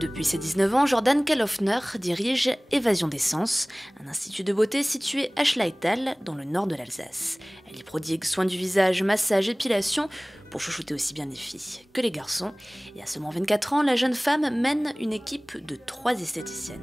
Depuis ses 19 ans, Jordan Kalofner dirige Évasion d'essence, un institut de beauté situé à Schleital, dans le nord de l'Alsace. Elle y prodigue soins du visage, massage, épilation, pour chouchouter aussi bien les filles que les garçons. Et à seulement 24 ans, la jeune femme mène une équipe de trois esthéticiennes.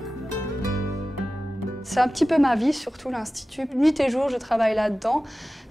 C'est un petit peu ma vie, surtout l'Institut. Nuit et jour, je travaille là-dedans.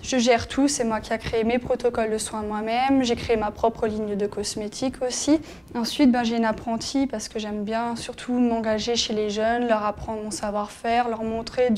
Je gère tout, c'est moi qui ai créé mes protocoles de soins moi-même. J'ai créé ma propre ligne de cosmétiques aussi. Ensuite, ben, j'ai une apprentie parce que j'aime bien surtout m'engager chez les jeunes, leur apprendre mon savoir-faire, leur montrer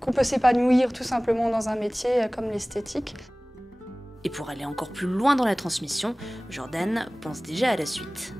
qu'on peut s'épanouir tout simplement dans un métier comme l'esthétique. Et pour aller encore plus loin dans la transmission, Jordan pense déjà à la suite.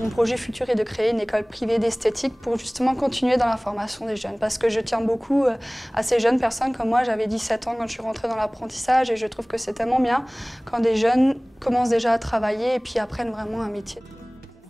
Mon projet futur est de créer une école privée d'esthétique pour justement continuer dans la formation des jeunes parce que je tiens beaucoup euh, à ces jeunes personnes comme moi. J'avais 17 ans quand je suis rentrée dans l'apprentissage et je trouve que c'est tellement bien quand des jeunes commencent déjà à travailler et puis apprennent vraiment un métier.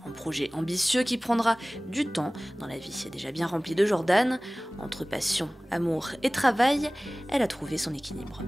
Un projet ambitieux qui prendra du temps dans la vie déjà bien remplie de Jordan. Entre passion, amour et travail, elle a trouvé son équilibre.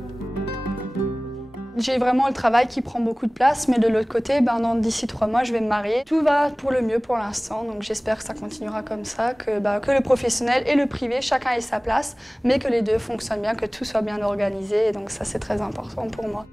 J'ai vraiment le travail qui prend beaucoup de place, mais de l'autre côté, ben, d'ici trois mois, je vais me marier. Tout va pour le mieux pour l'instant, donc j'espère que ça continuera comme ça, que, ben, que le professionnel et le privé, chacun ait sa place, mais que les deux fonctionnent bien, que tout soit bien organisé, et donc ça c'est très important pour moi.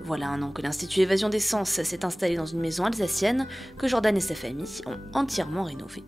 Voilà un an que l'Institut Évasion des Sens s'est installé dans une maison alsacienne que Jordan et sa famille ont entièrement rénovée.